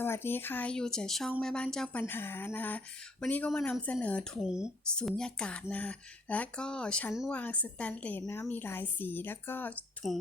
สวัสดีค่ะ อยู่จากช่องแม่บ้านเจ้าปัญหานะคะ วันนี้ก็มานำเสนอถุงสุญญากาศนะคะ และก็ชั้นวางสแตนเลสนะ มีหลายสี แล้วก็ถุง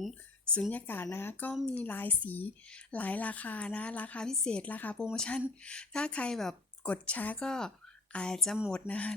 สุญญากาศนะคะ ก็มีหลายสีหลายราคานะ ราคาพิเศษ ราคาโปรโมชั่น ถ้าใครแบบกดช้าก็อาจจะหมดนะคะ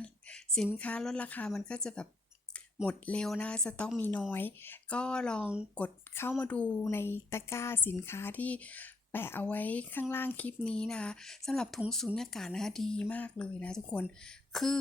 สินค้าลดราคามันก็จะแบบหมดเร็วนะสต็อกมีน้อย ก็ลองกดเข้ามาดูในตะกร้าสินค้าที่ แปะเอาไว้ข้างล่างคลิปนี้นะคะสำหรับถุงสูญญากาศนะคะดีมากเลยนะทุกคนคือ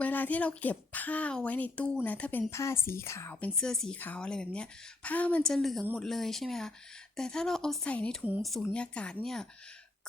เวลาที่เราเก็บผ้าเอาไว้ในตู้นะ ถ้าเป็นผ้าสีขาวเป็นเสื้อสีขาวอะไรแบบเนี้ย ผ้ามันจะเหลืองหมดเลยใช่ไหมคะแต่ถ้าเราเอาใส่ในถุงสูญญากาศเนี่ย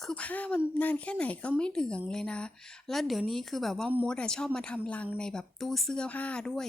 คือผ้ามันนานแค่ไหนก็ไม่เหลืองเลยนะ แล้วเดี๋ยวนี้คือแบบว่ามดอะชอบมาทำรังในแบบตู้เสื้อผ้าด้วย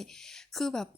คือแบบ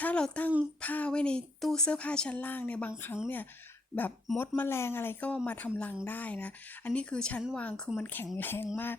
ถ้าเราตั้งผ้าไว้ในตู้เสื้อผ้าชั้นล่างเนี่ยบางครั้งเนี่ย แบบมดแมลงอะไรก็มาทำรังได้นะ อันนี้คือชั้นวางคือมันแข็งแรงมาก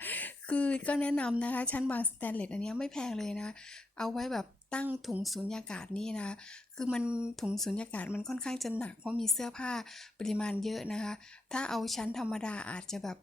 คือก็แนะนำนะคะ ชั้นวางสแตนเลสอันนี้ไม่แพงเลยนะ เอาไว้แบบตั้งถุงสุญญากาศนี่นะ คือมันถุงสุญญากาศมันค่อนข้างจะหนักเพราะมีเสื้อผ้าปริมาณเยอะนะคะ ถ้าเอาชั้นธรรมดาอาจจะแบบ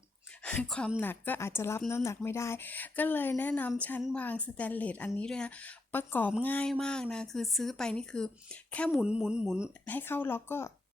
ความหนักก็อาจจะรับน้ำหนักไม่ได้ ก็เลยแนะนำชั้นวางสแตนเลสอันนี้ด้วยนะ ประกอบง่ายมากนะ คือซื้อไปนี่คือแค่หมุนหมุนหมุนให้เข้าล็อกก็